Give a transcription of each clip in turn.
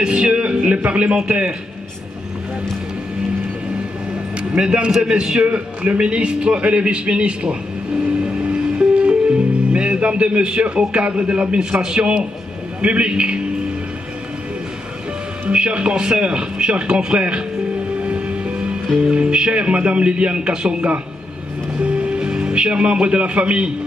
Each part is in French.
Messieurs les parlementaires, Mesdames et Messieurs le ministre et les vice-ministres, Mesdames et Messieurs au cadre de l'administration publique, chers consoeurs, chers confrères, chère Madame Liliane Kassonga, chers membres de la famille,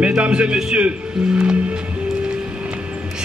Mesdames et Messieurs,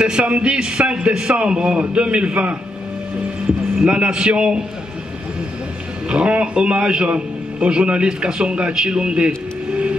c'est samedi 5 décembre 2020, la nation rend hommage au journaliste Kassonga Chilunde,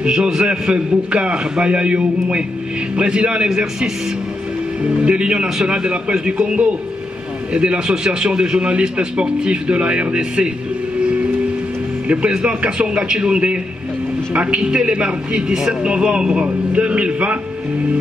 Joseph Boukar Bayayo Oumwe, président en exercice de l'Union nationale de la presse du Congo et de l'Association des journalistes sportifs de la RDC. Le président Kassonga Chilunde a quitté le mardi 17 novembre 2020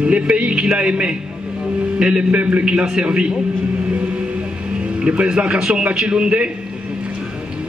les pays qu'il a aimés et les peuples qu'il a servis. Le président Kassonga Chilunde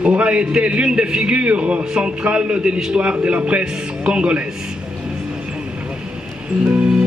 aura été l'une des figures centrales de l'histoire de la presse congolaise.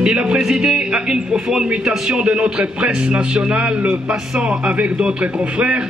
Il a présidé à une profonde mutation de notre presse nationale, passant avec d'autres confrères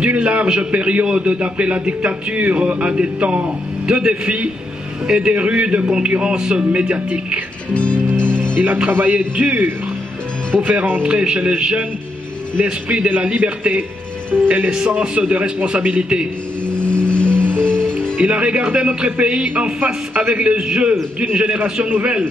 d'une large période d'après la dictature à des temps de défis et des rudes concurrences médiatiques. Il a travaillé dur pour faire entrer chez les jeunes l'esprit de la liberté et le sens de responsabilité. Il a regardé notre pays en face avec les jeux d'une génération nouvelle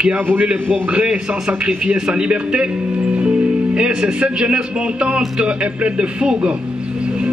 qui a voulu le progrès sans sacrifier sa liberté. Et c'est cette jeunesse montante et pleine de fougue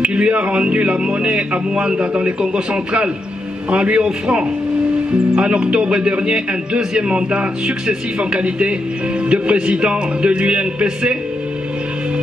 qui lui a rendu la monnaie à Mwanda dans le Congo central en lui offrant en octobre dernier un deuxième mandat successif en qualité de président de l'UNPC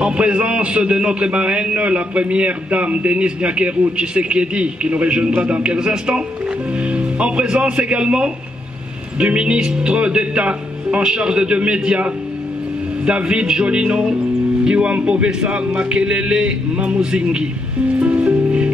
en présence de notre marraine, la première dame Denise Nyakeru Tshisekedi, qui nous rejoindra dans quelques instants, en présence également du ministre d'État en charge de médias, David Jolino Diwampovesa Makelele Mamuzingi.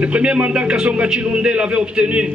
Le premier mandat Kassonga Chilunde l'avait obtenu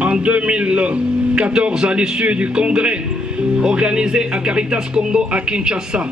en 2014 à l'issue du congrès organisé à Caritas Congo à Kinshasa.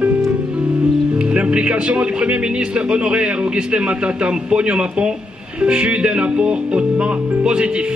L'implication du Premier ministre honoraire Augustin Matata Mapon fut d'un apport hautement positif.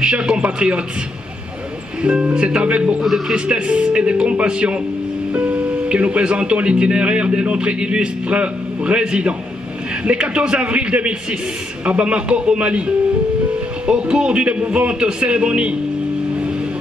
Chers compatriotes, c'est avec beaucoup de tristesse et de compassion que nous présentons l'itinéraire de notre illustre résident. Le 14 avril 2006, à Bamako, au Mali, au cours d'une émouvante cérémonie,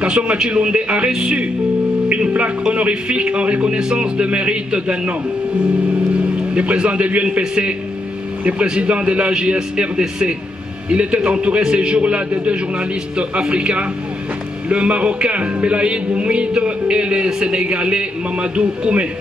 Kassonga Chilunde a reçu une plaque honorifique en reconnaissance de mérite d'un homme. Le président de l'UNPC, le président de l'AJS RDC, il était entouré ces jours-là de deux journalistes africains, le Marocain Belaïd Boumouid et le Sénégalais Mamadou Koumé.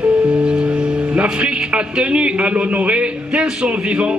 L'Afrique a tenu à l'honorer dès son vivant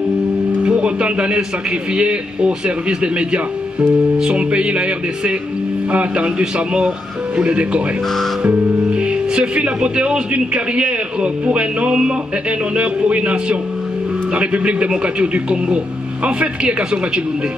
pour autant d'années sacrifiées au service des médias. Son pays, la RDC, a attendu sa mort pour le décorer. Ce fut l'apothéose d'une carrière pour un homme et un honneur pour une nation, la République démocratique du Congo. En fait, qui est Kassonga Chilunde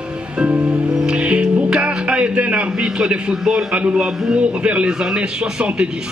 Boukar a été un arbitre de football à Louloabourg vers les années 70.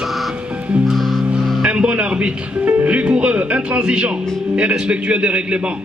Un bon arbitre, rigoureux, intransigeant et respectueux des règlements.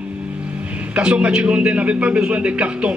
Kassonga Chilunde n'avait pas besoin de cartons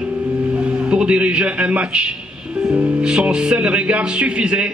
pour diriger un match. Son seul regard suffisait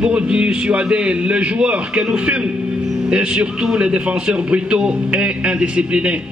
pour dissuader les joueurs que nous fûmes et surtout les défenseurs brutaux et indisciplinés.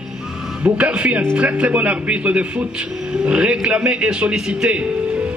Boukar fut un très très bon arbitre de foot, réclamé et sollicité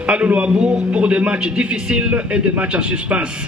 à Louloabourg pour des matchs difficiles et des matchs en suspense.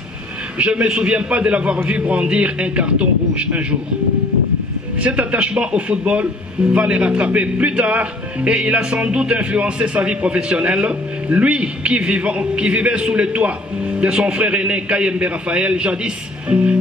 Je ne me souviens pas de l'avoir vu brandir un carton rouge un jour. Cet attachement au football va les rattraper plus tard et il a sans doute influencé sa vie professionnelle. Lui qui, vivait sous le toit de son frère aîné Kayembe Raphaël, jadis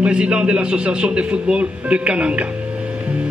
président de l'association de football de Kananga.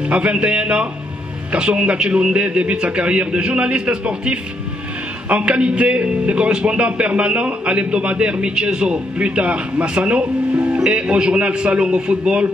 À 21 ans, Kassonga Chilunde débute sa carrière de journaliste sportif en qualité de correspondant permanent à l'hebdomadaire Michezo, plus tard Massano, et au journal Salongo Football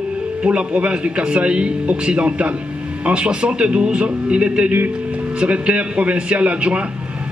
pour la province du Kasaï occidental. En 72, il est élu secrétaire provincial adjoint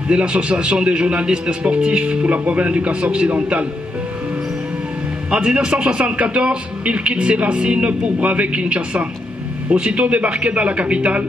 de l'association des journalistes sportifs pour la province du Kasaï occidental. En 1974, il quitte ses racines pour braver Kinshasa. Aussitôt débarqué dans la capitale,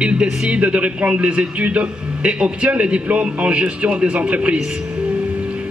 il décide de reprendre les études et obtient les diplômes en gestion des entreprises.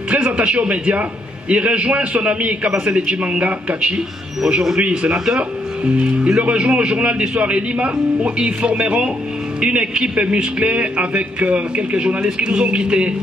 Très attaché aux médias, il rejoint son ami Kabasele Chimanga Kachi, aujourd'hui sénateur. Il le rejoint au journal d'histoire et Lima, où ils formeront une équipe musclée avec euh, quelques journalistes qui nous ont quittés.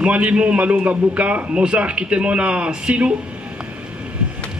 Mwalimu Malonga Buka, Mozart Kitemona Silou,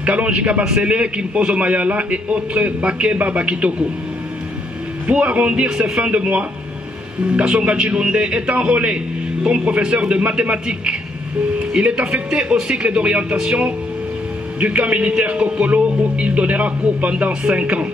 Kalonji Kabasele, Kimpozo Mayala et autres Bakeba Bakitoko. Pour arrondir ces fins de mois, Kasonga Chilunde est enrôlé comme professeur de mathématiques. Il est affecté au cycle d'orientation du camp militaire Kokolo où il donnera cours pendant 5 ans.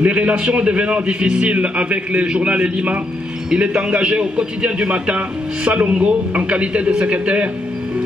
Les relations devenant difficiles avec les journaux Lima, il est engagé au quotidien du matin, Salongo, en qualité de secrétaire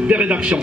des rédactions.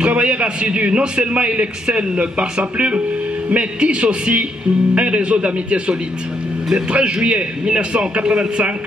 Travailleur assidu, non seulement il excelle par sa plume, mais tisse aussi un réseau d'amitié solide. Le 13 juillet 1985,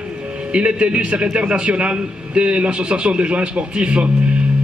il est élu secrétaire national de l'association des journalistes sportifs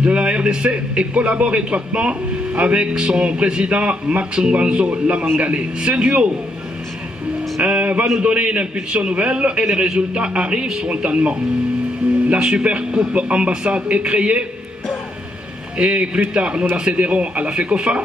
de la RDC et collabore étroitement avec son président Max Ngwanzo Lamangale. Ce duo euh, va nous donner une impulsion nouvelle et les résultats arrivent spontanément. La Super Coupe Ambassade est créée et plus tard nous la céderons à la FECOFA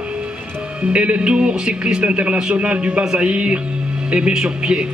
et le Tour cycliste international du Bazaïr est mis sur pied.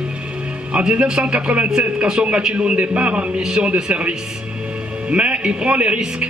En 1987, Kassonga Chilunde part en mission de service, mais il prend les risques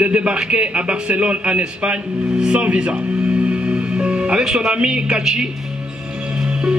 de débarquer à Barcelone en Espagne sans visa. Avec son ami Kachi,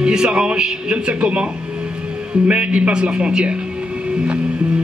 il s'arrange, je ne sais comment, mais il passe la frontière.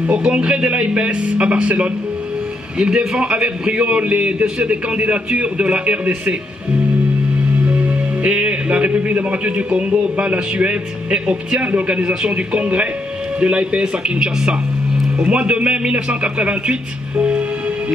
Au congrès de l'AIPS à Barcelone, il défend avec brio les dossiers de candidature de la RDC. La République démocratique du Congo bat la Suède et obtient l'organisation du congrès de l'AIPS à Kinshasa. Au mois de mai 1988,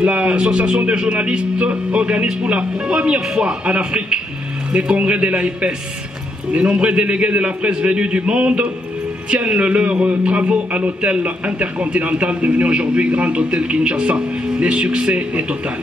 l'association des journalistes organise pour la première fois en Afrique les congrès de l'AIPS. Les nombreux délégués de la presse venus du monde tiennent leurs travaux à l'hôtel intercontinental devenu aujourd'hui Grand Hôtel Kinshasa. Le succès est total.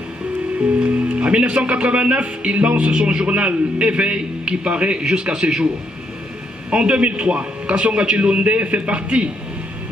En 1989, il lance son journal Éveil qui paraît jusqu'à ce jour. En 2003, Kassonga Chilunde fait partie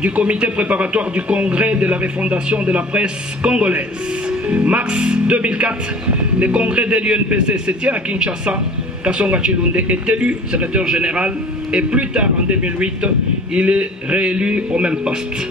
du comité préparatoire du congrès de la refondation de la presse congolaise. Mars 2004, le congrès de l'UNPC se tient à Kinshasa. Kassonga Chilunde est élu secrétaire général et plus tard, en 2008, il est réélu au même poste.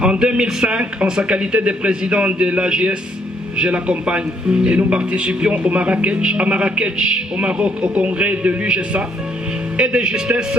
En 2005, en sa qualité de président de l'AGS, je l'accompagne et nous participions au Marrakech, à Marrakech, au Maroc, au congrès de l'UGSA et de justesse.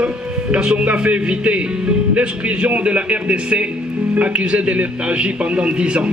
Kassonga fait éviter l'exclusion de la RDC accusée de léthargie pendant 10 ans.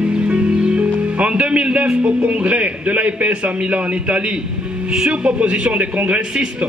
En 2009, au congrès de l'AIPS à Milan, en Italie, sur proposition des congressistes,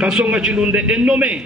Kassonga Chilunde est nommé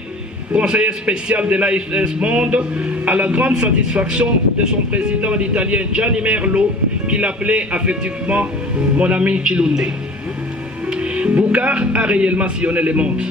conseiller spécial de l'AIS Monde à la grande satisfaction de son président l'italien Gianni Merlo qui l'appelait affectivement mon ami Chilunde. Boukar a réellement sillonné le monde.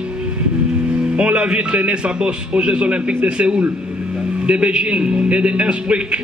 On l'a vu traîner sa bosse aux Jeux Olympiques de Séoul, de Beijing et de Innsbruck.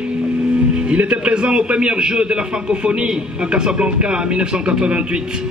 Il était présent aux premiers Jeux de la francophonie à Casablanca en 1988.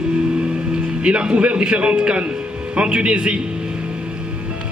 Il a couvert différentes cannes en Tunisie,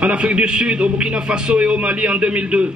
en Afrique du Sud, au Burkina Faso et au Mali en 2002.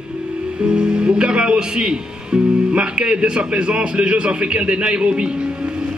Boukara aussi marqué de sa présence les Jeux africains de Nairobi,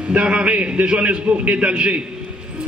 d'Harare, de Johannesburg et d'Alger.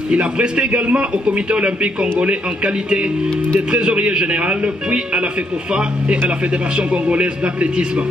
Il a presté également au comité olympique congolais en qualité de trésorier général, puis à la FECOFA et à la Fédération congolaise d'athlétisme.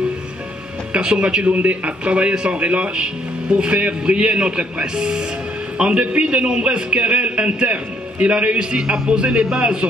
Kassonga Chilunde a travaillé sans relâche pour faire briller notre presse. En dépit de nombreuses querelles internes, il a réussi à poser les bases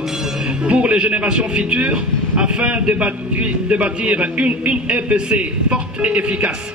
pour les générations futures afin de bâtir, une, une EPC forte et efficace.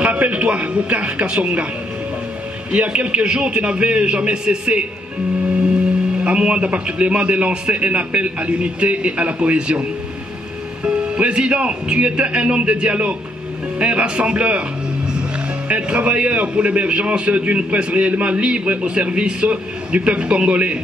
Rappelle-toi, Bukar Kasonga, il y a quelques jours, tu n'avais jamais cessé, à moins particulièrement de lancer un appel à l'unité et à la cohésion. Président, tu étais un homme de dialogue, un rassembleur, un travailleur pour l'émergence d'une presse réellement libre au service du peuple congolais.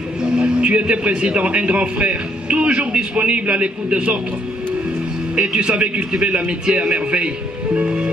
Tu étais président, un grand frère, toujours disponible à l'écoute des autres. Et tu savais cultiver l'amitié à merveille.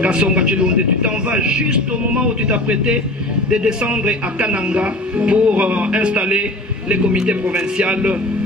Kassonga Chilunde, tu t'en vas juste au moment où tu t'apprêtais de descendre à Kananga pour euh, installer les comités provinciaux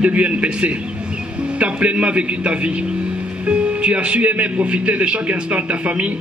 de l'UNPC. Tu as pleinement vécu ta vie. Tu as su aimer profiter de chaque instant de ta famille,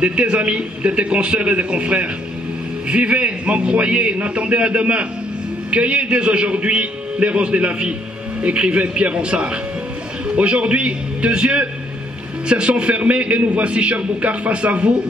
de tes amis, de tes consoeurs et de confrères. Vivez, m'en croyez, n'attendez à demain. Cueillez dès aujourd'hui les roses de la vie, écrivait Pierre Ronsard. Aujourd'hui, tes yeux se sont fermés et nous voici, cher Boukar, face à vous,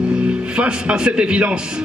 face à cette évidence.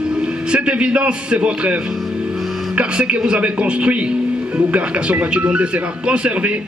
Cette évidence, c'est votre œuvre. Car ce que vous avez construit, Boukar Kassonga Chilonde, sera conservé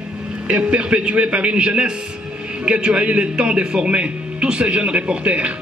et perpétué par une jeunesse que tu as eu le temps de former. Tous ces jeunes reporters,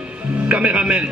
caméramens,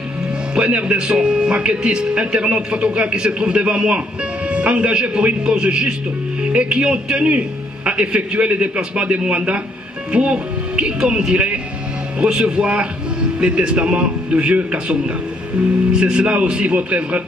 preneurs de son, maquettistes, internautes, photographes qui se trouvent devant moi, engagés pour une cause juste et qui ont tenu à effectuer les déplacements de Mwanda pour, qui comme dirait, recevoir les testaments de vieux Kassonga. C'est cela aussi votre œuvre.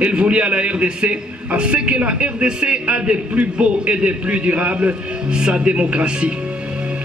Elle voulait à la RDC, à ce que la RDC a des plus beaux et des plus durables, sa démocratie.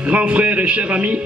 Grand frère et cher ami,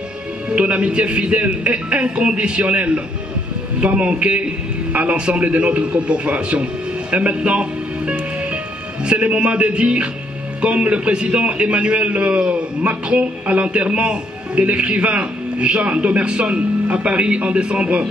ton amitié fidèle et inconditionnelle va manquer à l'ensemble de notre corporation. Et maintenant, c'est le moment de dire, comme le président Emmanuel Macron à l'enterrement de l'écrivain Jean Domerson à Paris en décembre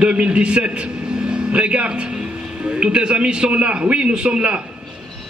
2017. Regarde, tous tes amis sont là. Oui, nous sommes là.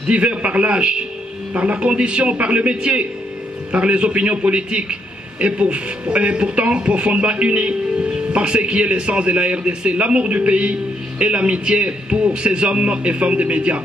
Divers par l'âge, par la condition, par le métier, par les opinions politiques et, pour, et pourtant profondément unis par ce qui est l'essence de la RDC, l'amour du pays et l'amitié pour ces hommes et femmes des médias.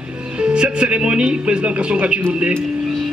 Cette cérémonie, président Kassonga Chilunde,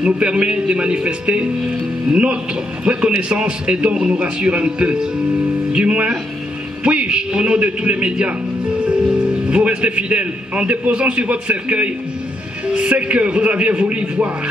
nous permet de manifester notre reconnaissance et donc nous rassure un peu. Du moins, puis-je, au nom de tous les médias, vous rester fidèle en déposant sur votre cercueil ce que vous aviez voulu voir,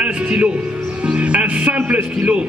un stylo, un simple stylo,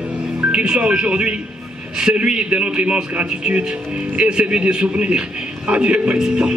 qu'il soit aujourd'hui celui de notre immense gratitude et celui des souvenirs. Adieu, Président.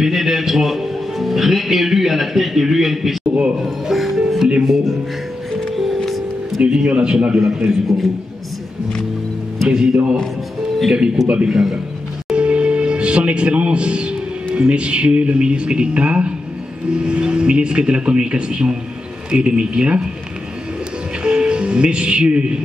venait d'être réélu à la tête de l'UNPC pour les mots de l'Union nationale de la presse du Congo. Président Gabiko Babekanga. Son Excellence, Monsieur le ministre d'État, ministre de la Communication et des Médias, Monsieur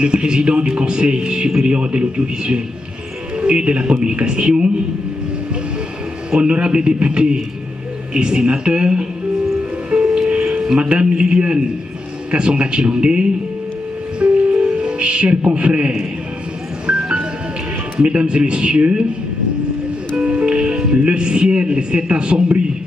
le Président du Conseil supérieur de l'audiovisuel et de la communication, honorables députés et sénateurs, Madame Liliane Kassonga Chilonde, chers confrères, Mesdames et Messieurs, le ciel s'est assombri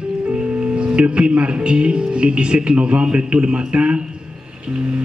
depuis mardi, le 17 novembre, tout le matin,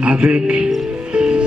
avec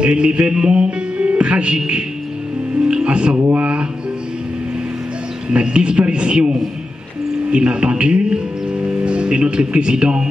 un événement tragique, à savoir la disparition inattendue de notre président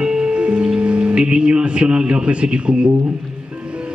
de l'Union nationale de la presse du Congo,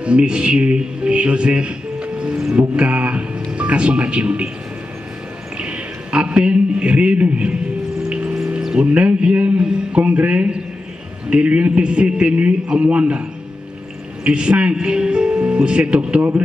M. Joseph Bouka Kassonga. À peine réélu au 9e congrès de l'UNPC tenu à Mwanda du 5 au 7 octobre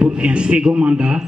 pour un second mandat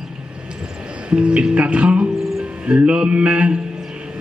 de 4 ans, l'homme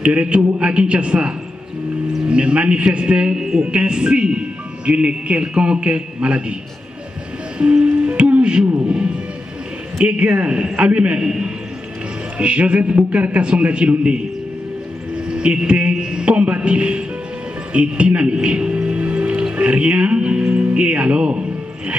de retour à Kinshasa ne manifestait aucun signe d'une quelconque maladie. Toujours égal à lui-même, Joseph Boukar Kassonga Chilunde était combatif et dynamique. Rien, et alors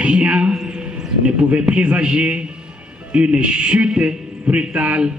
rien, ne pouvait présager une chute brutale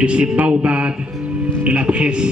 de ces baobabs de la presse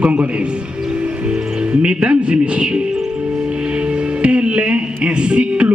congolaise. Mesdames et messieurs, tel est un cyclone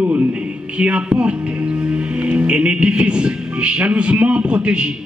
qui emporte un édifice jalousement protégé.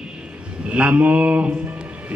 La mort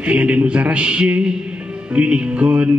vient de nous arracher une icône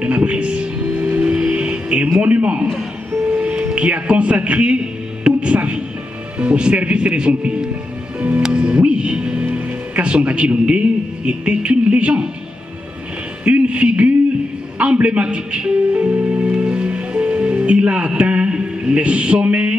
de la presse. Un monument qui a consacré toute sa vie au service de son pays. Oui, Kassonga Chilunde était une légende, une figure emblématique. Il a atteint les sommets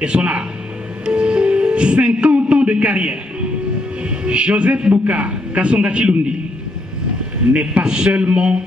de son art. 50 ans de carrière. Joseph Bouka Kassonga Chilundi n'est pas seulement,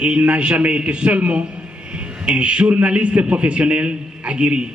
et il n'a jamais été seulement, un journaliste professionnel aguerri.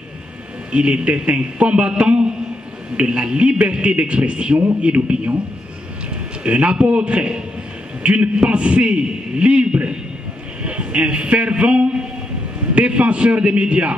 Il était un combattant de la liberté d'expression et d'opinion, un apôtre d'une pensée libre, un fervent défenseur des médias,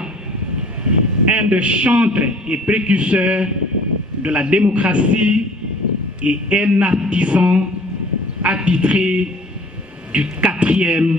un des chantres et précurseurs de la démocratie et un artisan attitré du quatrième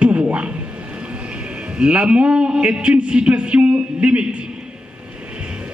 pouvoir. La mort est une situation limite.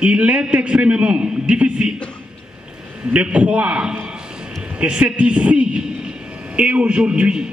Il est extrêmement difficile de croire que c'est ici et aujourd'hui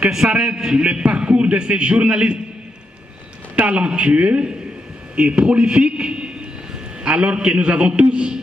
que s'arrête le parcours de ces journalistes talentueux et prolifiques alors que nous avons tous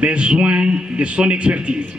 besoin de son expertise.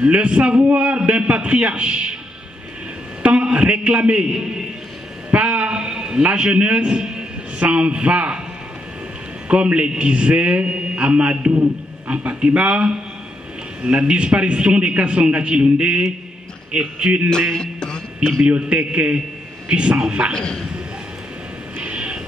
Le savoir d'un patriarche tant réclamé par la jeunesse s'en va, comme le disait Amadou Ampatiba, la disparition des Kassonga Chilunde est une bibliothèque qui s'en va.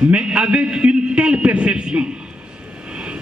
Mais avec une telle perception,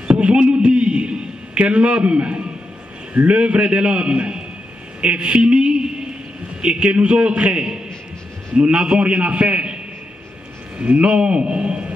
pouvons-nous dire que l'homme, l'œuvre de l'homme, est finie et que nous autres, nous n'avons rien à faire? Non,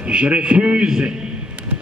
je refuse,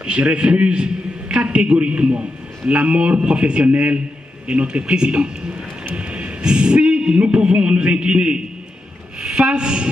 je refuse catégoriquement la mort professionnelle de notre président. Si nous pouvons nous incliner face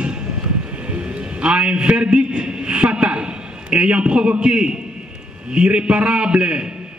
à un verdict fatal ayant provoqué l'irréparable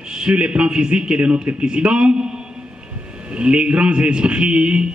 sur les plans physiques de notre président, les grands esprits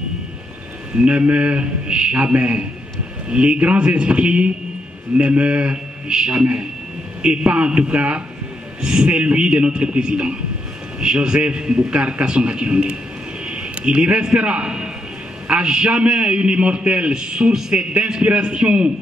ne meurent jamais. Les grands esprits ne meurent jamais. Et pas en tout cas celui de notre président, Joseph Boukar Kassonga Il y restera à jamais une immortelle source d'inspiration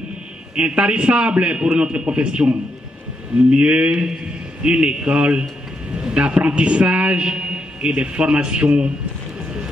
intarissable pour notre profession. Mieux, une école d'apprentissage et de formation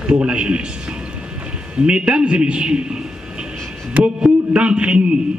pour la jeunesse. Mesdames et messieurs, beaucoup d'entre nous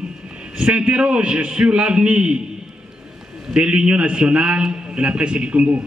s'interrogent sur l'avenir de l'Union nationale de la presse du Congo.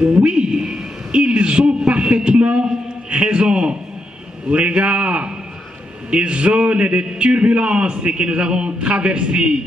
Oui, ils ont parfaitement raison au regard des zones de turbulence que nous avons traversées.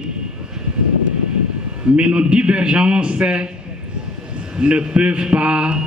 Mais nos divergences ne peuvent pas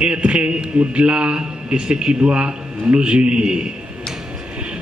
être au-delà de ce qui doit nous unir.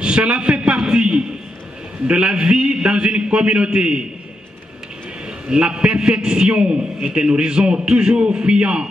Cela fait partie de la vie dans une communauté. La perfection est un horizon toujours fuyant,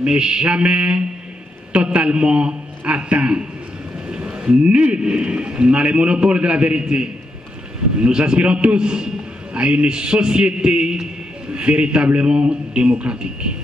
mais jamais totalement atteint. Nul n'a les monopoles de la vérité. Nous aspirons tous à une société véritablement démocratique.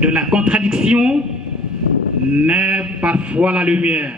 De la contradiction naît parfois la lumière.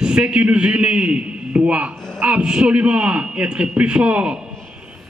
Ce qui nous unit doit absolument être plus fort,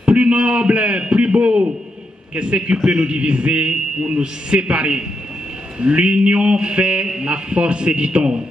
plus noble, plus beau que ce qui peut nous diviser ou nous séparer. L'union fait la force, dit-on.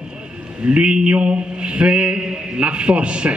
L'union fait la force.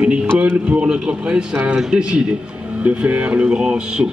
Une icône pour notre presse a décidé de faire le grand saut.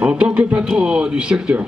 En tant que patron du secteur,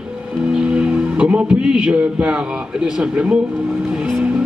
Comment puis-je, par de simples mots,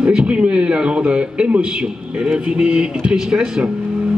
exprimer la grande émotion et l'infinie tristesse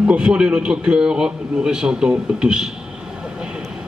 qu'au fond de notre cœur nous ressentons tous?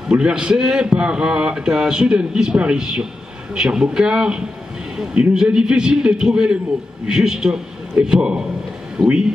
Bouleversé par ta soudaine disparition, cher Bocard, il nous est difficile de trouver les mots justes et forts. Oui,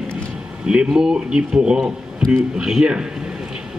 les mots n'y pourront plus rien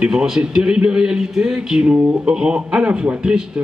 devant cette terrible réalité qui nous rend à la fois tristes,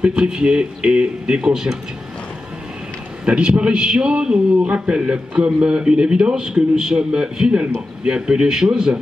pétrifiés et déconcertés. Ta disparition nous rappelle comme une évidence que nous sommes finalement bien peu de choses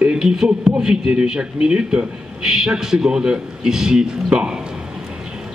et qu'il faut profiter de chaque minute, chaque seconde ici-bas.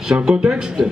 Sans contexte,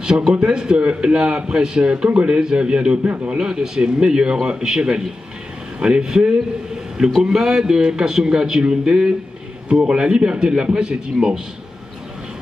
sans conteste, la presse congolaise vient de perdre l'un de ses meilleurs chevaliers. En effet, le combat de Kasunga Chilunde pour la liberté de la presse est immense.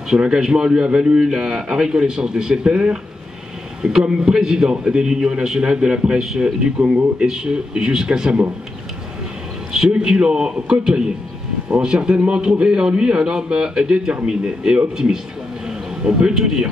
Son engagement lui a valu la reconnaissance de ses pairs comme président de l'Union nationale de la presse du Congo et ce jusqu'à sa mort. Ceux qui l'ont côtoyé ont certainement trouvé en lui un homme déterminé et optimiste. On peut tout dire,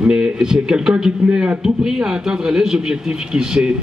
mais c'est quelqu'un qui tenait à tout prix à atteindre les objectifs qu'il s'est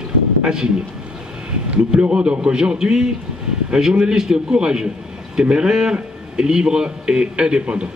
assignés. Nous pleurons donc aujourd'hui un journaliste courageux, téméraire, libre et indépendant.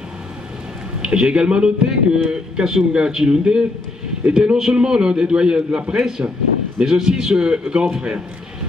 J'ai également noté que Kasunga Chilunde était non seulement l'un des doyens de la presse, mais aussi ce grand frère,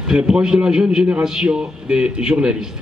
très proche de la jeune génération des journalistes.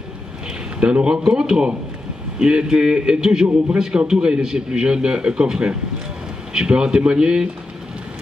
Dans nos rencontres, il était toujours ou presque entouré de ses plus jeunes confrères. Je peux en témoigner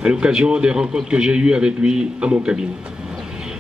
à l'occasion des rencontres que j'ai eues avec lui à mon cabinet.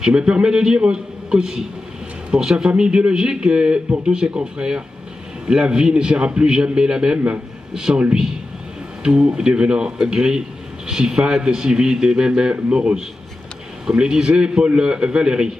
Je me permets de dire qu'aussi, pour sa famille biologique et pour tous ses confrères, la vie ne sera plus jamais la même sans lui, tout devenant gris, si fade, si vide et même morose. Comme le disait Paul Valéry,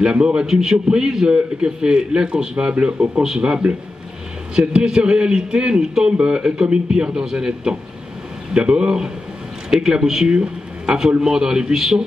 la mort est une surprise que fait l'inconcevable au concevable. Cette triste réalité nous tombe comme une pierre dans un étang. D'abord, éclaboussure, affolement dans les buissons,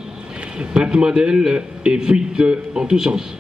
battement d'ailes et fuite en tous sens.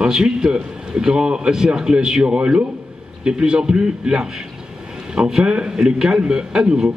Ensuite, grand cercle sur l'eau, de plus en plus large. Enfin, le calme à nouveau,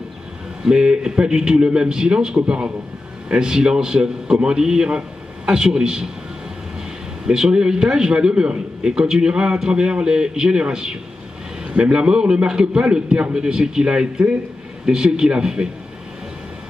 mais pas du tout le même silence qu'auparavant. Un silence, comment dire, assourdissant. Mais son héritage va demeurer et continuera à travers les générations. Même la mort ne marque pas le terme de ce qu'il a été, de ce qu'il a fait.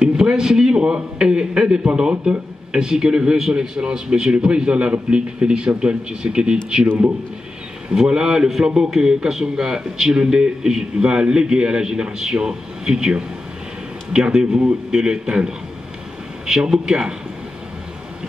Une presse libre et indépendante, ainsi que le veut son Excellence Monsieur le Président de la République, Félix-Antoine Tshisekedi Chilombo, voilà le flambeau que Kasunga Chilunde va léguer à la génération future. Gardez-vous de l'éteindre. Cher Boukar,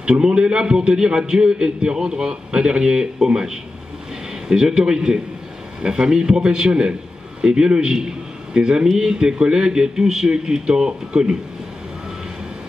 tout le monde est là pour te dire adieu et te rendre un dernier hommage. Les autorités, la famille professionnelle et biologique, tes amis, tes collègues et tous ceux qui t'ont connu.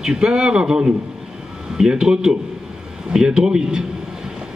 Tu pars avant nous, bien trop tôt, bien trop vite,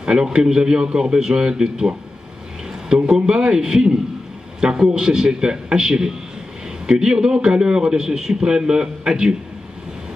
alors que nous avions encore besoin de toi. Ton combat est fini, ta course s'est achevée. Que dire donc à l'heure de ce suprême adieu?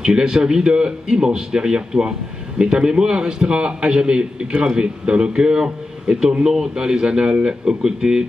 Tu laisses un vide immense derrière toi, mais ta mémoire restera à jamais gravée dans nos cœurs et ton nom dans les annales aux côtés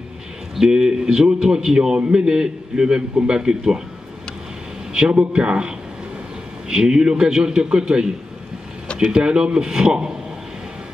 des autres qui ont mené le même combat que toi. Cher Bocard, j'ai eu l'occasion de te côtoyer. J'étais un homme franc,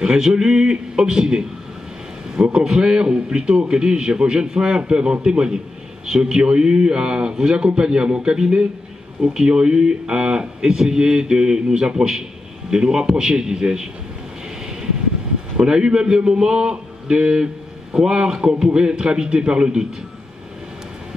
résolu, obstiné. Vos confrères, ou plutôt, que dis-je, vos jeunes frères peuvent en témoigner. Ceux qui ont eu à vous accompagner à mon cabinet ou qui ont eu à essayer de nous approcher, de nous rapprocher, disais-je. On a eu même des moments de croire qu'on pouvait être habité par le doute.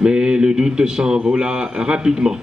Mais le doute s'envola rapidement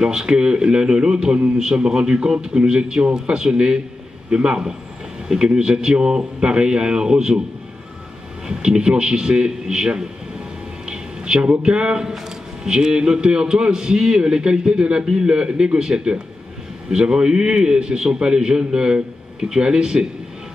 lorsque l'un ou l'autre nous nous sommes rendus compte que nous étions façonnés de marbre et que nous étions pareils à un roseau qui ne flanchissait jamais. Cher Bocard, j'ai noté en toi aussi les qualités d'un habile négociateur. Nous avons eu, et ce ne sont pas les jeunes que tu as laissés,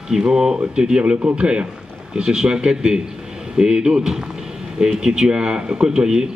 qui vont te dire le contraire, que ce soit Kadé et d'autres, et que tu as côtoyés,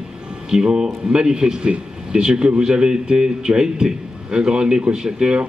qui vont manifester de ce que vous avez été, tu as été un grand négociateur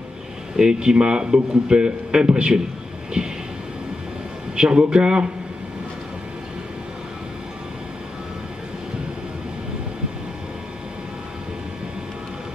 et qui m'a beaucoup impressionné. Cher Bocard,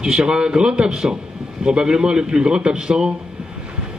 tu seras un grand absent, probablement le plus grand absent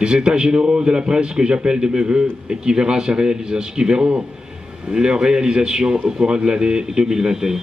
des états généraux de la presse que j'appelle de mes voeux et qui, verra sa réalisation, qui verront leur réalisation au courant de l'année 2021.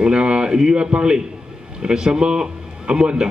On a eu à parler récemment à Mwanda.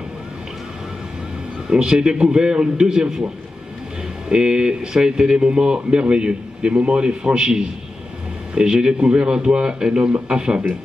On s'est découvert une deuxième fois. Et ça a été des moments merveilleux, des moments de franchise. Et j'ai découvert en toi un homme affable,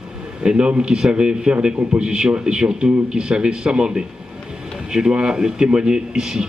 un homme qui savait faire des compositions et surtout qui savait s'amender. Je dois le témoigner ici.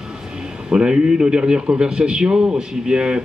On a eu nos dernières conversations, aussi bien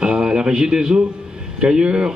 à la Régie des Eaux qu'ailleurs,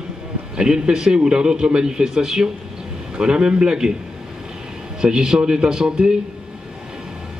à l'UNPC ou dans d'autres manifestations. On a même blagué. S'agissant de ta santé,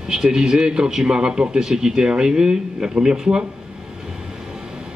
je te disais quand tu m'as rapporté ce qui t'est arrivé la première fois,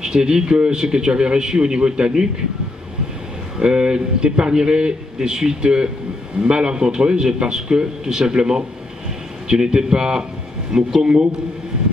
je t'ai dit que ce que tu avais reçu au niveau de ta nuque euh, t'épargnerait des suites malencontreuses parce que tout simplement tu n'étais pas Mukongo.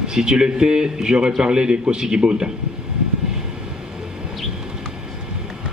Si tu l'étais, j'aurais parlé des Kosigibota.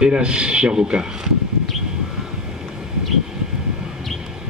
Hélas, cher Bokar,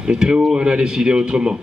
le Très-Haut en a décidé autrement.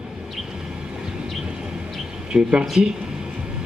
Tu es parti,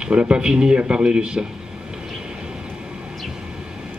on n'a pas fini à parler de ça.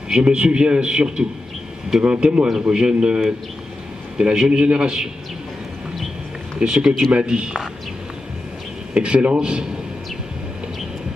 Je me souviens surtout, devant témoin, aux jeunes de la jeune génération, de ce que tu m'as dit. Excellence,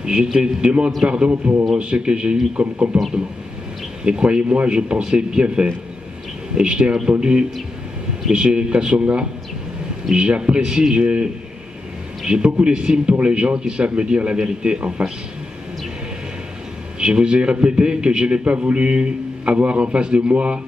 je te demande pardon pour ce que j'ai eu comme comportement. Et croyez-moi, je pensais bien faire. Et je t'ai répondu, Monsieur Kassonga, j'apprécie, j'ai beaucoup d'estime pour les gens qui savent me dire la vérité en face. Je vous ai répété que je n'ai pas voulu avoir en face de moi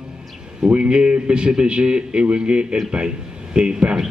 Wenge BCBG et Wenge Elpay, et Paris.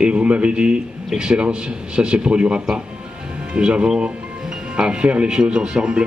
Et vous m'avez dit, Excellence, ça ne se produira pas. Nous avons à faire les choses ensemble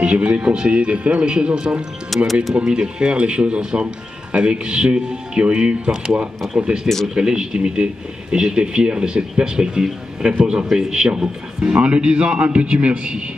et je vous ai conseillé de faire les choses ensemble. Vous m'avez promis de faire les choses ensemble avec ceux qui ont eu parfois à contester votre légitimité. Et j'étais fier de cette perspective. Repose en paix, cher Bouka. En le disant un petit merci.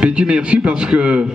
Petit merci parce que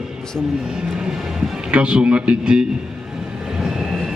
Kassonga était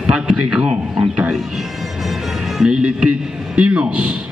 pas très grand en taille, mais il était immense,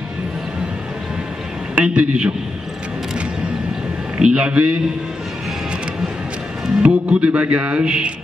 intelligent. Il avait beaucoup de bagages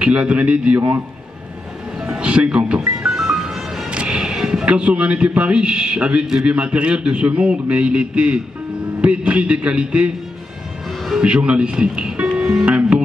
qu'il a drainés durant 50 ans. Kassonga n'était pas riche avec des biens matériels de ce monde, mais il était pétri des qualités journalistiques. Un bon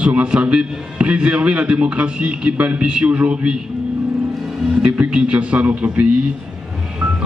Kassonga savait préserver la démocratie qui balbutie aujourd'hui. Depuis Kinshasa, notre pays,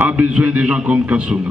a besoin des gens comme Kassonga.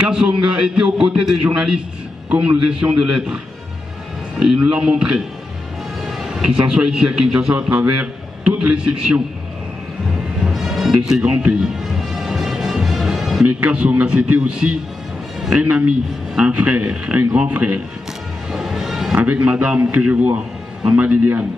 Kassonga était aux côtés des journalistes, comme nous essayons de l'être. Il nous l'a montré. Qu'il s'assoit ici à Kinshasa à travers toutes les sections de ces grands pays. Mais Kassonga, c'était aussi un ami, un frère, un grand frère. Avec madame que je vois, maman Liliane.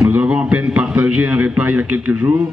Nous avons à peine partagé un repas il y a quelques jours.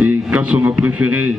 Et Kassonga préféré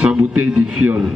sa bouteille de fiole.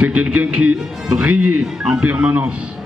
C'est quelqu'un qui riait en permanence.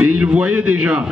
Et il voyait déjà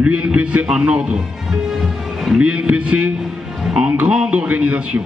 l'UNPC en ordre, l'UNPC en grande organisation.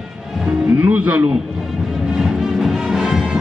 Nous allons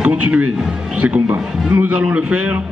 continuer ces combats. Nous allons le faire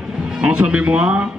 en sa mémoire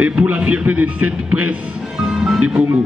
et pour la fierté des sept presses du Congo.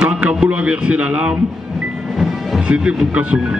Quand Kaboul a versé l'alarme, c'était pour Kassonga.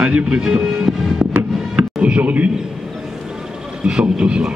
Adieu, Président. Aujourd'hui, nous sommes tous là.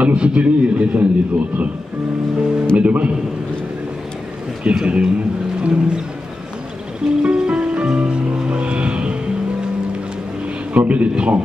À nous soutenir les uns les autres. Mais demain, qui ferons-nous Combien de temps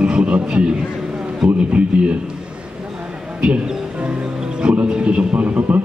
nous faudra-t-il pour ne plus dire Tiens, faudra-t-il que j'en parle à papa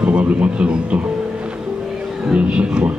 Probablement très longtemps. Et à chaque fois,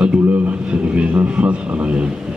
la douleur se réveillera face à la réalité.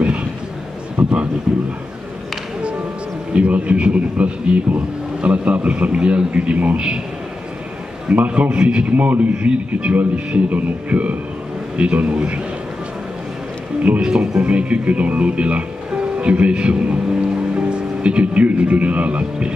Mais papa n'est plus là. Il y aura toujours une place libre à la table familiale du dimanche marquant physiquement le vide que tu as laissé dans nos cœurs et dans nos vies. Nous restons convaincus que dans l'au-delà, tu veilles sur nous et que Dieu nous donnera la paix.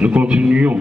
Nous continuons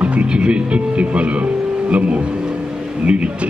à cultiver toutes tes valeurs, l'amour, l'unité.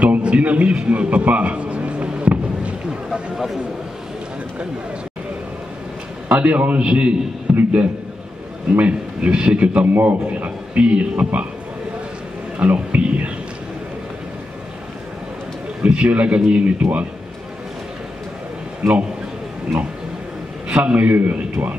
Ton dynamisme, papa, a dérangé plus d'un, mais je sais que ta mort fera pire, papa. Alors pire. Le ciel a gagné une étoile. Non, non. Sa meilleure étoile.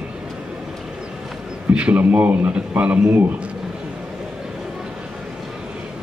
Puisque la mort n'arrête pas l'amour.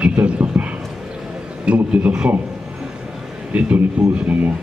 Je t'aime, papa. Nous, tes enfants, et ton épouse, maman,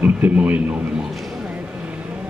nous t'aimons énormément.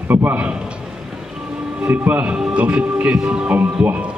Papa, c'est pas dans cette caisse en bois,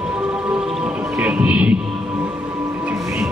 cœur gît, que tu vis.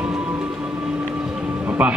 Papa,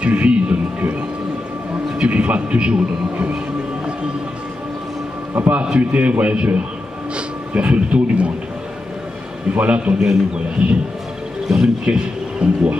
tu vis dans nos cœurs. Tu vivras toujours dans nos cœurs. Papa, tu étais un voyageur. Tu as fait le tour du monde. Et voilà ton dernier voyage. Dans une caisse en bois.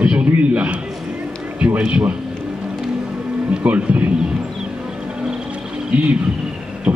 Aujourd'hui, là, tu rejoins Nicole, ta fille. Yves, ton.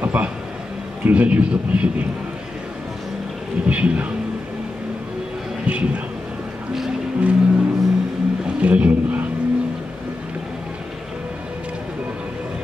Papa, tu nous as juste précédés. Et je suis là. Je suis là. On te rejoindra.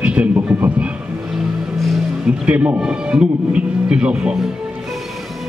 Je t'aime beaucoup, papa. Nous t'aimons, nous, tes enfants.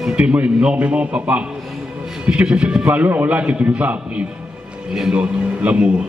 Nous t'aimons énormément, papa. Puisque c'est cette valeur-là que tu nous as apprise. Rien d'autre. L'amour.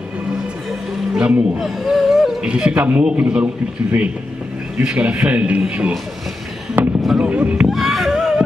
L'amour. Et c'est cet amour que nous allons cultiver jusqu'à la fin de nos jours.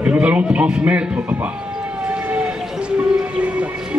Que nous allons transmettre, papa.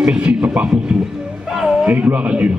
Merci, papa, pour tout. Et gloire à Dieu.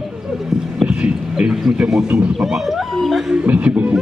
Merci. Et nous t'aimons tous, papa. Merci beaucoup.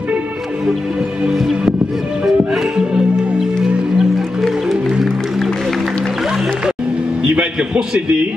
il va être procédé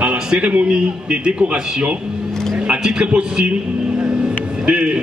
à la cérémonie des décorations titre posthume de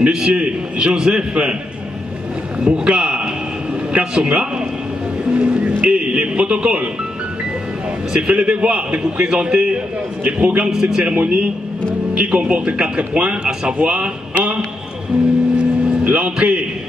M. Joseph Bourga Kassonga et les protocoles. C'est fait le devoir de vous présenter les programmes de cette cérémonie qui comportent quatre points, à savoir 1. L'entrée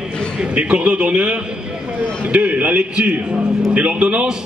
des cordons d'honneur 2. La lecture de l'ordonnance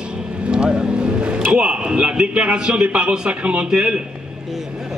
3. La déclaration des paroles sacramentelles.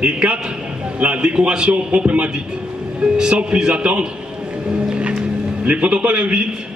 Et 4. La décoration proprement dite. Sans plus attendre, les protocoles invitent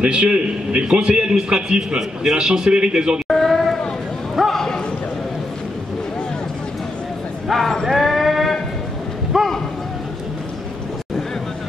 Messieurs les conseillers administratifs de la chancellerie des ordres.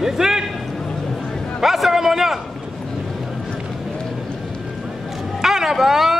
Musique Pas cérémonial En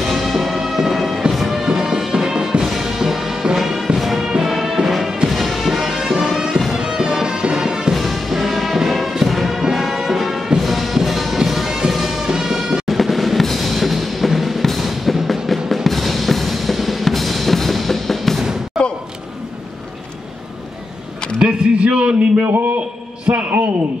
numéro 111,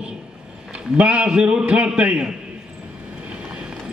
barre 031,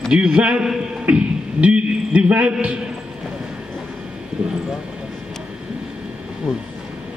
du 20, du, du 20,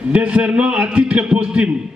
décernant à titre posthume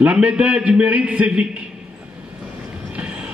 la médaille du mérite civique,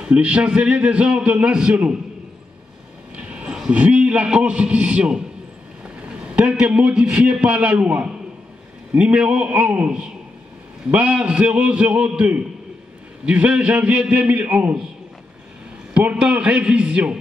le chancelier des ordres nationaux, vit la Constitution telle que modifiée par la loi, numéro 11, barre 002, du 20 janvier 2011, portant révision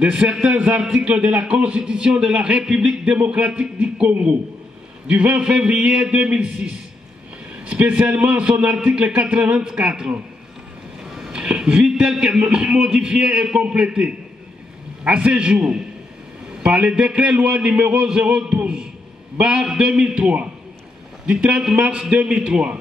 de certains articles de la Constitution de la République démocratique du Congo du 20 février 2006, spécialement son article 84, vu tel que modifié et complété. À ce jour par le décret loi numéro 012 barre 2003 du 30 mars 2003,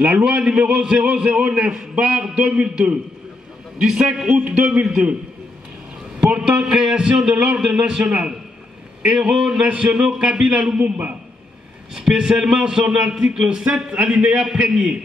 la loi numéro 009 barre 2002 du 5 août 2002 portant création de l'ordre national héros nationaux Kabila Lumumba, spécialement son article 7 alinéa 1er,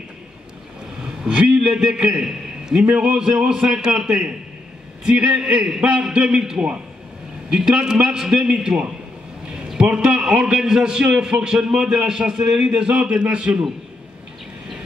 vu le décret numéro 051-E barre 2003 du 30 mars 2003 portant organisation et fonctionnement de la chancellerie des ordres nationaux,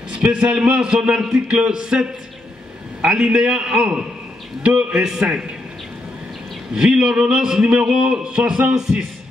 spécialement son article 7 alinéa 1, 2 et 5 vu l'ordonnance numéro 66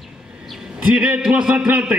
331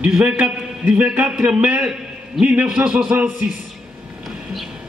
du 24, du 24 mai 1966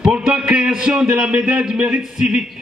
portant création de la médaille du mérite civique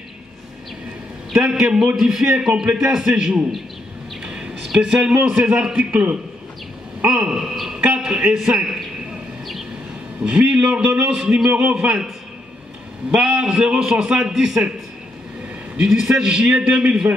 telle que modifiée et complétée à ce jour spécialement ces articles 1, 4 et 5 vu l'ordonnance numéro 20 barre 077 du 17 juillet 2020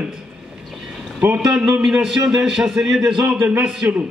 portant nomination d'un chancelier des ordres nationaux,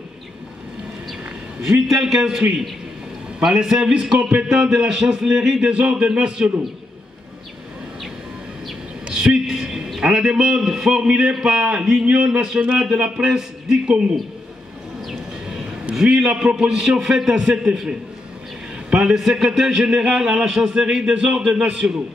vu tel qu'instruit par les services compétents de la chancellerie des ordres nationaux, suite à la demande formulée par l'Union nationale de la presse du Congo, vu la proposition faite à cet effet par le secrétaire général à la chancellerie des ordres nationaux,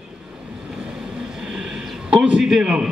considérant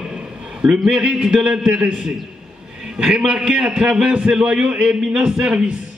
le mérite de l'intéressé, remarqué à travers ses loyaux et éminents services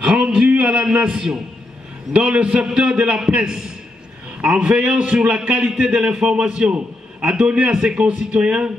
rendus à la nation dans le secteur de la presse, en veillant sur la qualité de l'information à donner à ses concitoyens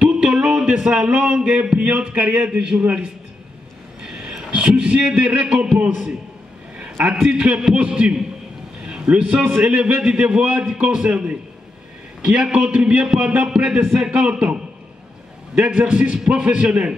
tout au long de sa longue et brillante carrière de journaliste. Soucié de récompenser, à titre posthume, le sens élevé du devoir du concerné, qui a contribué pendant près de 50 ans d'exercice professionnel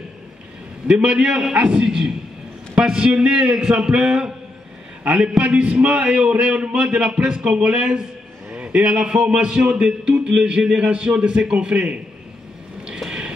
de manière assidue, passionnée et exemplaire à l'épanouissement et au rayonnement de la presse congolaise et à la formation de toutes les générations de ses confrères.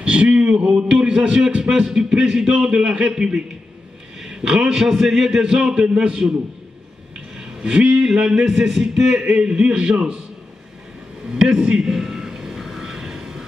Sur autorisation expresse du président de la République, grand chancelier des ordres nationaux, vit la nécessité et l'urgence décide,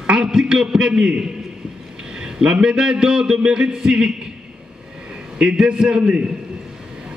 article 1er, la médaille d'or de mérite civique est décernée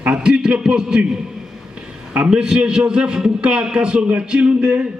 à titre posthume à M. Joseph Bouka Kassonga Chilunde,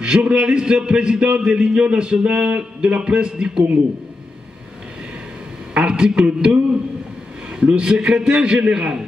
journaliste et président de l'Union nationale de la presse du Congo. Article 2, le secrétaire général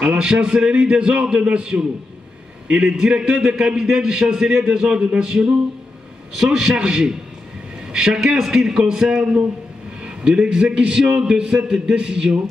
à la chancellerie des ordres nationaux et les directeurs de cabinet du chancelier des ordres nationaux sont chargés, chacun à ce qu'il concerne, de l'exécution de cette décision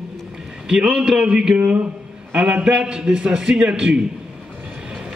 qui entre en vigueur à la date de sa signature.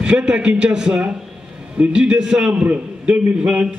Faite à Kinshasa le 10 décembre 2020,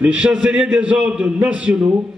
le chancelier des ordres nationaux,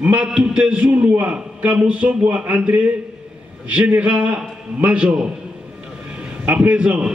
Matutezulwa Kamusomboa André, général-major. À présent,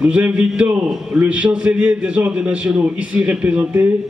nous invitons le chancelier des ordres nationaux ici représenté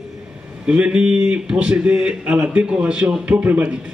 de venir procéder à la décoration proprement dite.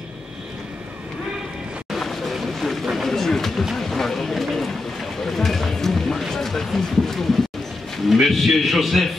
Monsieur Joseph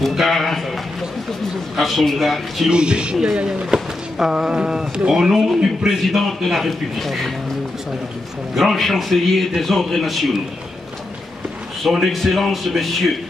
Boukara Kassonga Chilunde, au nom du président de la République, grand chancelier des ordres nationaux, son Excellence, Monsieur,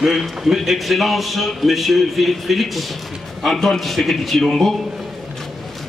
le, Excellence, Monsieur Félix Antoine Tshisekedi Chilombo,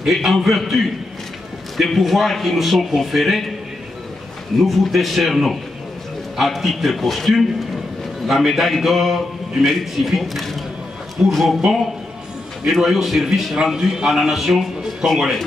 et en vertu des pouvoirs qui nous sont conférés, nous vous décernons à titre posthume la médaille d'or du mérite civique pour vos bons et loyaux services rendus à la nation congolaise.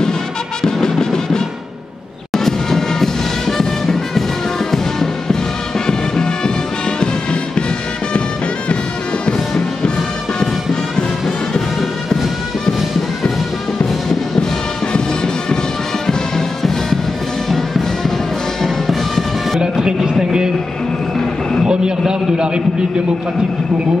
La République démocratique du Congo,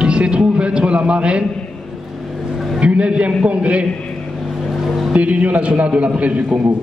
qui se trouve être la marraine du 9e congrès de l'Union nationale de la presse du Congo.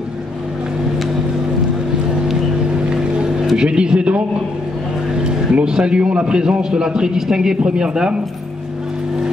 Je disais donc, nous saluons la présence de la très distinguée première dame,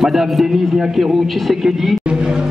Madame Denise Nyakeru Tshisekedi,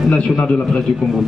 nationale de la presse du Congo.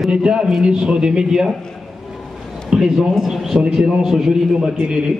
L'État, ministre des Médias, présente son Excellence Jolino Makelele.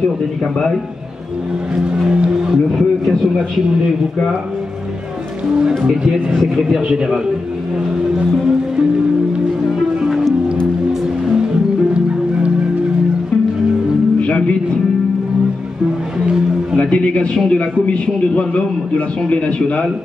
Sénateur Denis le feu Kasonga Chimune Buka était secrétaire général. J'invite la délégation de la Commission des droits de l'homme de l'Assemblée nationale,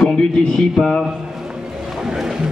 conduite ici par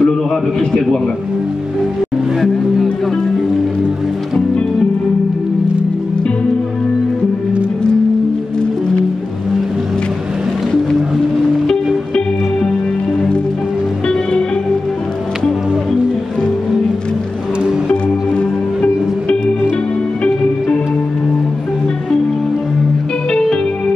l'honorable Christelle Bouanga.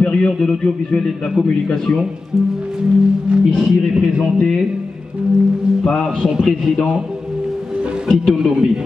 Supérieur de l'audiovisuel et de la communication, ici représenté par son président Tito Ndombi.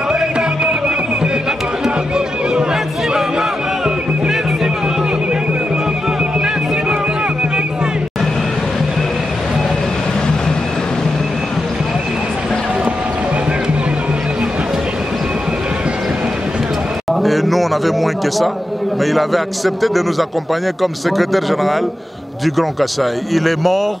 Ça, mais il avait accepté de nous accompagner comme secrétaire général du Grand Kassai. Il est mort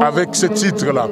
avec ce titre-là.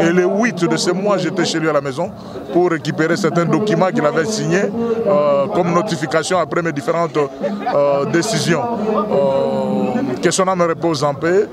Et le 8 de ce mois, j'étais chez lui à la maison pour récupérer certains documents qu'il avait signés euh, comme notification après mes différentes euh, décisions. Euh, que son âme repose en paix,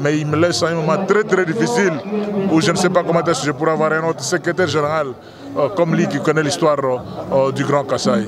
mais il me laisse un moment très très difficile où je ne sais pas comment est-ce que je pourrais avoir un autre secrétaire général comme lui qui connaît l'histoire du Grand Kassai.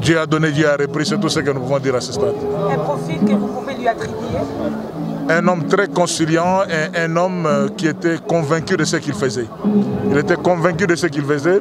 Dieu a donné, Dieu a repris, c'est tout ce que nous pouvons dire à ce stade. Un profil que vous pouvez lui attribuer un homme très conciliant et un homme qui était convaincu de ce qu'il faisait. Il était convaincu de ce qu'il faisait.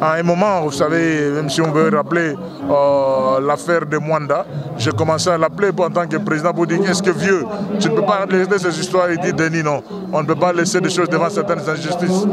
À un moment, vous savez, même si on veut rappeler euh, l'affaire de Mwanda, j'ai commencé à l'appeler en tant que président pour dire est-ce que vieux, tu ne peux pas laisser ces histoires et dire Denis non. On ne peut pas laisser des choses devant certaines injustices.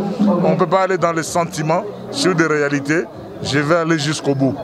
On ne peut pas aller dans les sentiments sur des réalités. Je vais aller jusqu'au bout.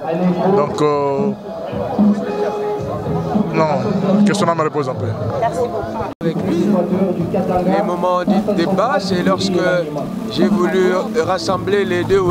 Donc, euh, non, que son âme repose en paix. Avec lui, les moments du débat, c'est lorsque j'ai voulu rassembler les deux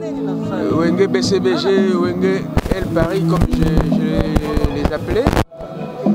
Wenge, BCBG, Wenge El Paris, comme je, je les appelais.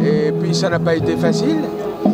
Et puis ça n'a pas été facile.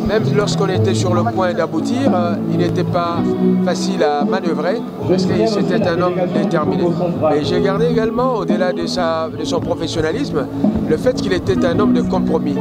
Même lorsqu'on était sur le point d'aboutir, il n'était pas facile à manœuvrer parce que c'était un homme déterminé. Mais j'ai gardé également, au-delà de, de son professionnalisme, le fait qu'il était un homme de compromis.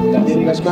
Parce que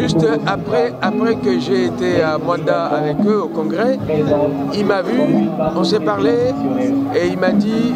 juste après, après que j'ai été à Mwanda avec eux au congrès, il m'a vu, on s'est parlé et il m'a dit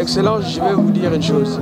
Excellence, je vais vous dire une chose.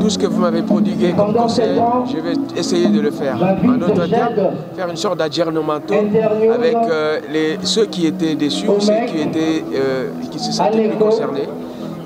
Tout ce que vous m'avez prodigué comme conseil, je vais essayer de le faire. En d'autres termes, faire une sorte d'adjournemento avec euh, les, ceux qui étaient déçus, ceux qui, étaient, euh, qui se sentaient plus concernés.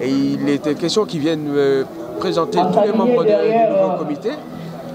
Et il était question qu'ils viennent me présenter tous les membres du nouveau comité.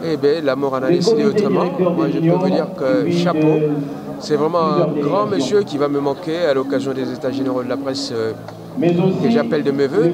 Eh bien, la mort en a décidé autrement. Moi, je peux vous dire que chapeau, c'est vraiment un grand monsieur qui va me manquer à l'occasion des États généraux de la presse euh, que j'appelle de mes voeux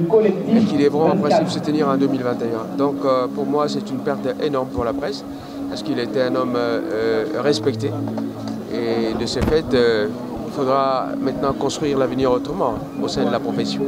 et qui devront en principe se tenir en 2021. Donc euh, pour moi c'est une perte énorme pour la presse parce qu'il était un homme euh, respecté et de ce fait il faudra maintenant construire l'avenir autrement au sein de la profession.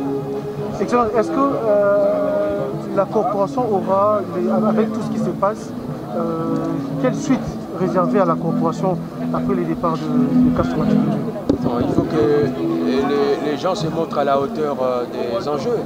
Excellent. Est-ce que la corporation aura, avec tout ce qui se passe, quelle suite réservée à la corporation après le départ de, de il faut que les, les gens se montrent à la hauteur euh, des enjeux.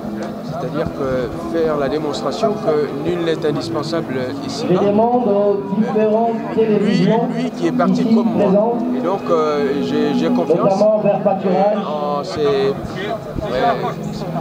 C'est-à-dire que faire la démonstration que nul n'est indispensable ici. Je demande aux différentes télévisions Lui qui est parti comme moi. Et donc euh, j'ai confiance en ces, ouais,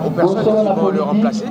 aux personnes qui vont le remplacer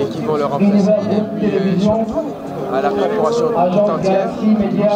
et qui vont le remplacer. Et puis euh, surtout à la corporation tout entière,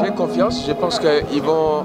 j'ai confiance. Je pense qu'ils vont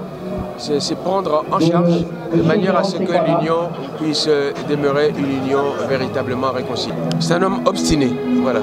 se, prendre en charge de manière à ce que l'union puisse demeurer une union véritablement réconciliée. C'est un homme obstiné, voilà.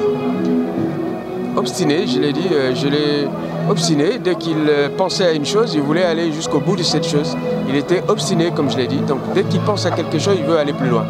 Obstiné, je l'ai dit, euh, je l'ai obstiné. Dès qu'il euh, pensait à une chose, il voulait aller jusqu'au bout de cette chose. Il était obstiné, comme je l'ai dit. Donc dès qu'il pense à quelque chose, il veut aller plus loin.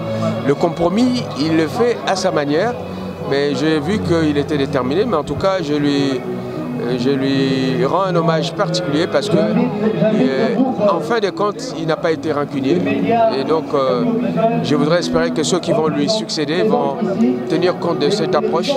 Le compromis, il le fait à sa manière, mais j'ai vu qu'il était déterminé. Mais en tout cas, je lui, euh, je lui rends un hommage particulier parce que, euh, en fin de compte, il n'a pas été rancunier. Et donc, euh, je voudrais espérer que ceux qui vont lui succéder vont tenir compte de cette approche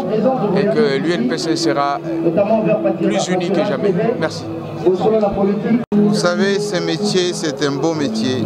et que l'UNPC sera plus uni que jamais. Merci. Vous savez, ce métier, c'est un beau métier.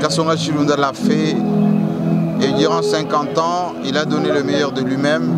Kassonga Chilunda l'a fait durant 50 ans, il a donné le meilleur de lui-même.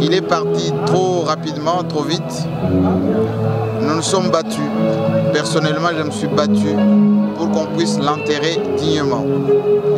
Il est parti trop rapidement, trop vite. Nous nous sommes battus. Personnellement, je me suis battu pour qu'on puisse l'enterrer dignement.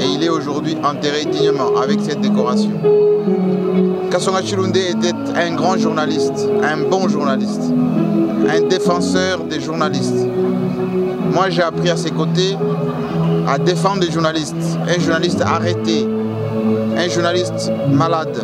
Et il est aujourd'hui enterré dignement avec cette décoration. Kassonga Chilunde était un grand journaliste, un bon journaliste, un défenseur des journalistes. Moi, j'ai appris à ses côtés à défendre des journalistes, un journaliste arrêté, un journaliste malade,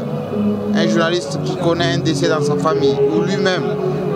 un journaliste qui connaît un décès dans sa famille, où lui-même,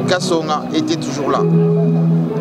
Kassonga, était toujours là.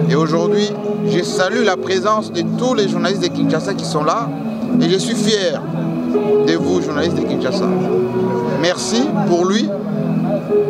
Et aujourd'hui, je salue la présence de tous les journalistes de Kinshasa qui sont là, et je suis fier de vous, journalistes de Kinshasa. Merci pour lui,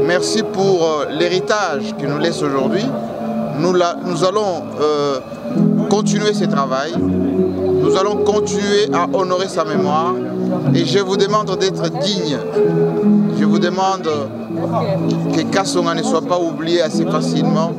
merci pour euh, l'héritage qu'il nous laisse aujourd'hui. Nous allons euh, continuer ce travail, nous allons continuer à honorer sa mémoire et je vous demande d'être digne. Je vous demande que Kassonga ne soit pas oublié assez facilement.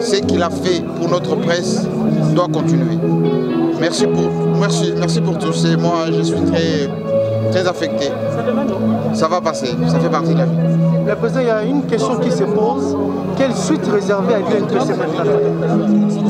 Ce qu'il a fait pour notre presse doit continuer. Merci pour, merci, merci pour tout. Et moi, je suis très, très affecté. Ça va passer, ça fait partie de la vie. Le président, il y a une question qui se pose. Quelle suite réservée à l'UNPC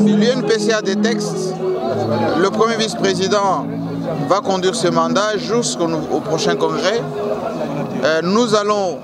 L'UNPC a des textes. Le premier vice-président va conduire ce mandat jusqu'au au prochain congrès. Euh, nous allons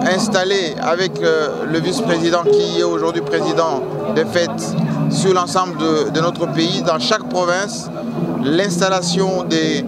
installer avec euh, le vice-président qui est aujourd'hui président des fêtes sur l'ensemble de, notre pays, dans chaque province, l'installation des,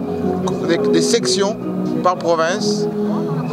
sections par province.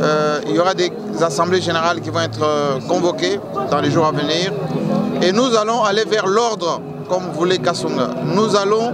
Euh, il y aura des assemblées générales qui vont être convoquées dans les jours à venir. Et nous allons aller vers l'ordre, comme voulait Kassunga. Nous allons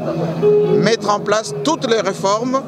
mettre en place toutes les réformes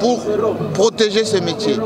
pour protéger ces métiers.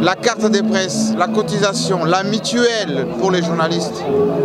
La carte des presses, la cotisation, la mutuelle pour les journalistes.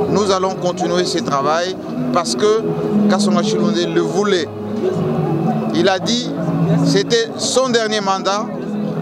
Nous allons continuer ce travail parce que Kassunga Chilunde le voulait. Il a dit c'était son dernier mandat,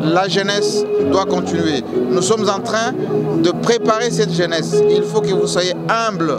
la jeunesse doit continuer. Nous sommes en train de préparer cette jeunesse. Il faut que vous soyez humbles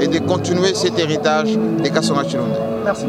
et de continuer cet héritage de Kassonga. Merci.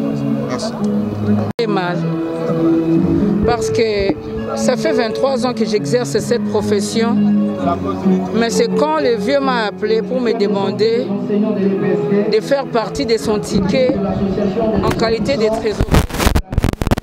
Merci. Parce que ça fait 23 ans que j'exerce cette profession. Mais c'est quand le vieux m'a appelé pour me demander de faire partie de son ticket en qualité de trésorier.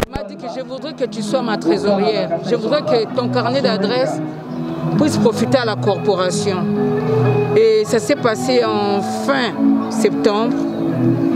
Il m'a dit que je voudrais que tu sois ma trésorière. Je voudrais que ton carnet d'adresse puisse profiter à la corporation. Et ça s'est passé en fin septembre.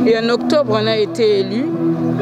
Et en octobre, on a été élu.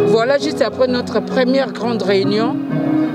Voilà, juste après notre première grande réunion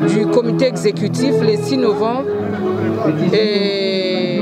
du comité exécutif, le 6 novembre. Et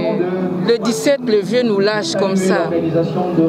le 17, le vieux nous lâche comme ça.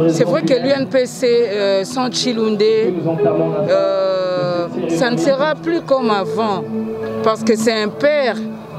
C'est vrai que l'UNPC, euh, sans Chilunde, euh, ça ne sera plus comme avant. Parce que c'est un père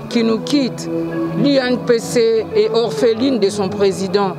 qui nous quitte. L'UNPC est orpheline de son président.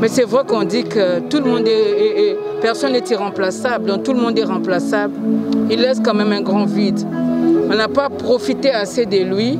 Mais c'est vrai qu'on dit que tout le monde est- personne n'est irremplaçable, donc tout le monde est remplaçable. Il laisse quand même un grand vide. On n'a pas profité assez de lui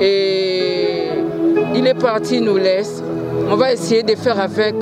et il est parti, il nous laisse. On va essayer de faire avec,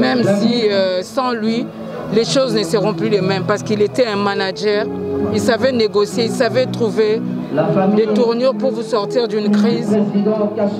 même si euh, sans lui, les choses ne seront plus les mêmes parce qu'il était un manager, il savait négocier, il savait trouver des tournures pour vous sortir d'une crise.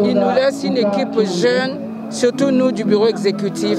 Il nous laisse une équipe jeune, surtout nous du bureau exécutif.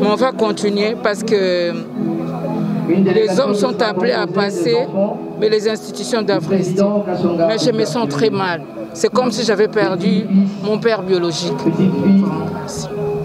Mais on va continuer parce que les hommes sont appelés à passer, mais les institutions rester. Mais je me sens très mal. C'est comme si j'avais perdu mon père biologique.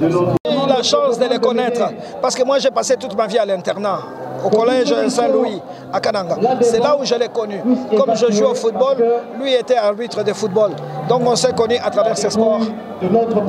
J'ai eu la chance de les connaître parce que moi j'ai passé toute ma vie à l'internat au collège Saint-Louis à Kananga. C'est là où je l'ai connu. Comme je joue au football, lui était arbitre de football. Donc on s'est connus à travers ces sports.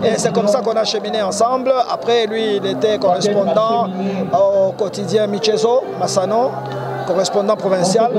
Et c'est comme ça qu'on a cheminé ensemble. Après, lui, il était correspondant au quotidien Michezo, Massano correspondant provincial,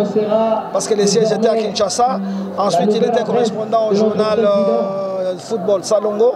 parce que les sièges étaient à Kinshasa. Ensuite, il était correspondant au journal euh, football Salongo.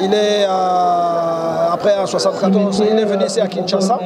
Il est, euh, après en 74, il est venu ici à Kinshasa.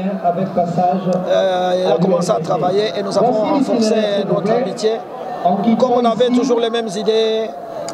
Euh, il a commencé à travailler et nous avons renforcé notre amitié. Comme on avait toujours les mêmes idées,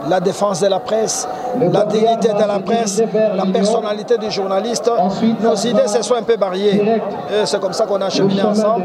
la défense de la presse, la dignité de la presse, la personnalité du journaliste. Nos idées se sont un peu variées. C'est comme ça qu'on a cheminé ensemble.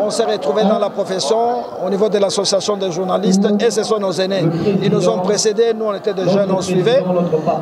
On s'est retrouvés dans la profession au niveau de l'association des journalistes et ce sont nos aînés. Ils nous ont précédés, nous on était des jeunes, on suivait.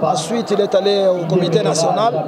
Ensuite il est allé au comité national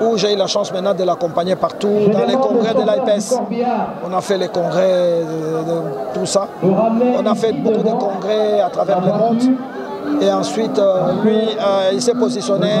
où j'ai eu la chance maintenant de l'accompagner partout, dans les congrès de l'IPS. On a fait les congrès de, tout ça. On a fait beaucoup de congrès à travers le monde. Et ensuite, euh, lui, euh, il s'est positionné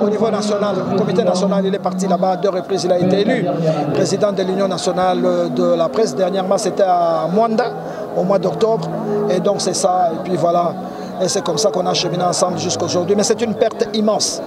au niveau national. Le comité national, il est parti là-bas deux reprises. Il a été élu président de l'Union nationale de la presse. Dernièrement, c'était à Mwanda, au mois d'octobre. Et donc, c'est ça. Et puis voilà. Et c'est comme ça qu'on a cheminé ensemble jusqu'à aujourd'hui. Mais c'est une perte immense.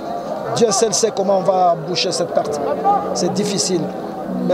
Dieu seul sait comment on va boucher cette perte. C'est difficile.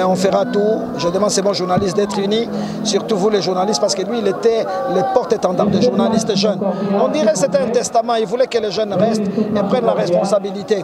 On fera tout. Je demande à ces bons journalistes d'être unis, surtout vous les journalistes, parce que lui, il était le porte-étendard des journalistes jeunes. On dirait que c'était un testament. Il voulait que les jeunes restent et prennent la responsabilité.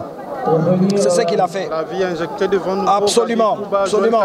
C'est ce qu'il a fait. Absolument, absolument.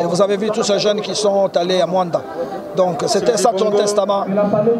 Et vous avez vu tous ces jeunes qui sont allés à Mwanda. Donc c'était ça ton testament.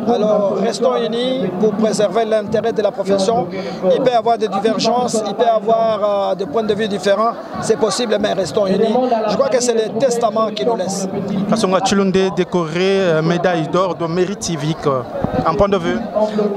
Alors restons unis pour préserver l'intérêt de la profession. Il peut y avoir des divergences, il peut y avoir euh, des points de vue différents. C'est possible, mais restons unis. Je crois que c'est le testament qui nous laisse. Kasonga Chilunde décoré euh, médaille d'or de mérite civique. euh, En point de vue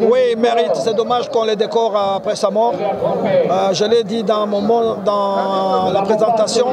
Oui, mérite. C'est dommage qu'on le décore après sa mort. Euh, je l'ai dit dans, mon, dans la présentation.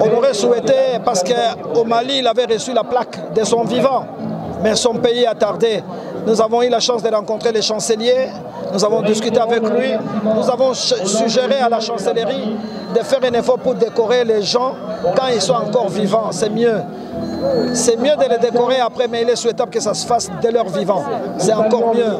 On aurait souhaité, parce qu'au Mali, il avait reçu la plaque de son vivant, mais son pays a tardé. Nous avons eu la chance de rencontrer les chanceliers, nous avons discuté avec lui, nous avons suggéré à la chancellerie de faire un effort pour décorer les gens quand ils sont encore vivants, c'est mieux. C'est mieux de les décorer après, mais il est souhaitable que ça se fasse dès leur vivant. C'est encore mieux.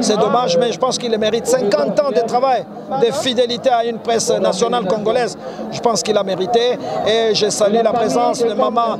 C'est dommage, mais je pense qu'il mérite. 50 ans de travail, de fidélité à une presse nationale congolaise, je pense qu'il a mérité. Et je salue la présence de maman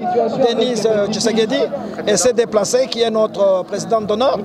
Denise euh, Tshisekedi et s'est déplacée, qui est notre euh, présidente d'honneur.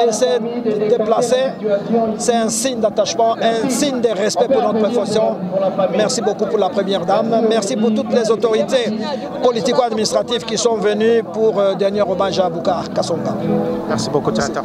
Elle s'est déplacée. C'est un signe d'attachement, un signe de respect pour notre profession. Merci beaucoup pour la première dame. Merci pour toutes les autorités politico-administratives qui sont venues pour euh, dernier hommage à Boukar Kassonga. Merci beaucoup, Tchata.